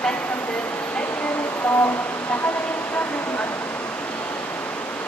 快速キラキラ列島高田行きとなります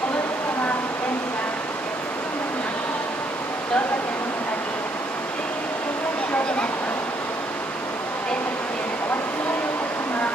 お客様電車列車となります電車でお待ちのお客様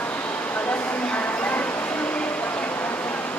ご乗車にはなるべくでお知らせください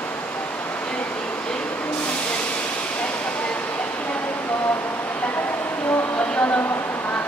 10時11分発快速キラキラ列島高田行きをご利用のお客様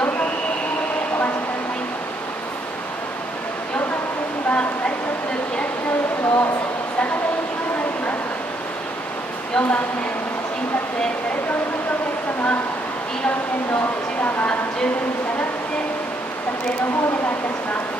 4番線の方でお待ちください4番線には快速キラキラ列島高田行きが参ります4番線新撮影されておりますお客様2番線の内側十分に下がって撮影の方お願いいたします。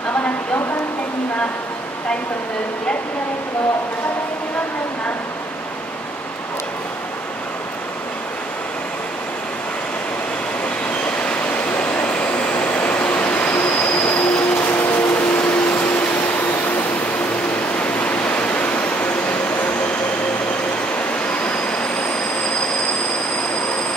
まもなく4番線には快速キラキラ